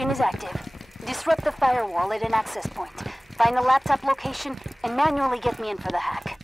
Mission is active. Disrupt the firewall at an access point. Find the laptop location and manually get me in for the hack.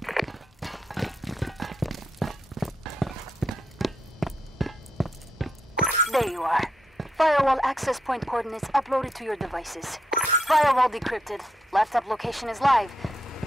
There you are. Firewall access point coordinates uploaded to your devices. Firewall decrypted. Laptop location is live.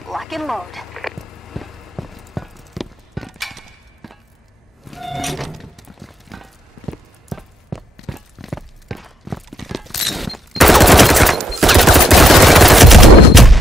Lock and load.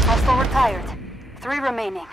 Hostile retired. Three remaining.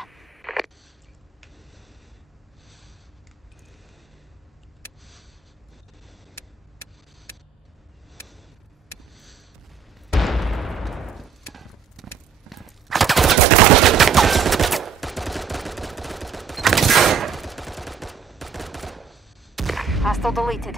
Hostile deleted.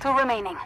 Two remaining.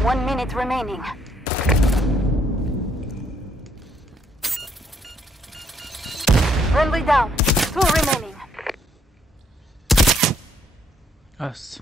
One minute remaining. Friendly down. Two remaining. Us.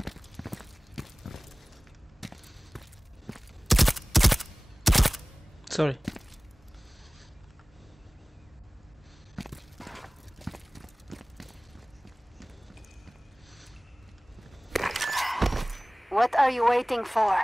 Sorry. What are you waiting for?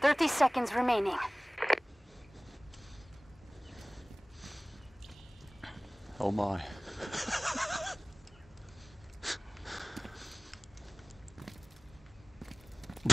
30 seconds remaining. Oh my.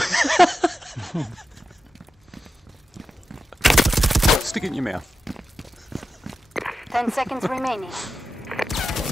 Stick it in your mouth. 10 seconds remaining.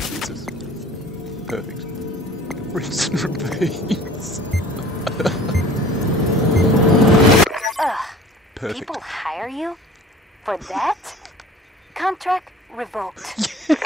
Jesus. Perfect. Rinse and repeat. Perfect. People hire you? For that? Contract revoked.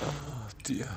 Oh dear.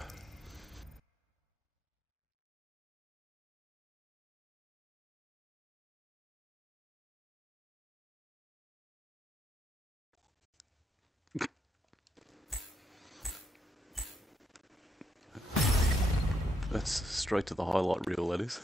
That's straight to the highlight reel, that is.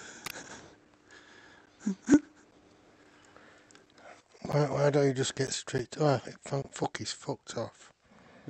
Why, why don't you just get straight to... Oh, fuck, he's fucked off.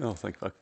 Oh, thank fuck.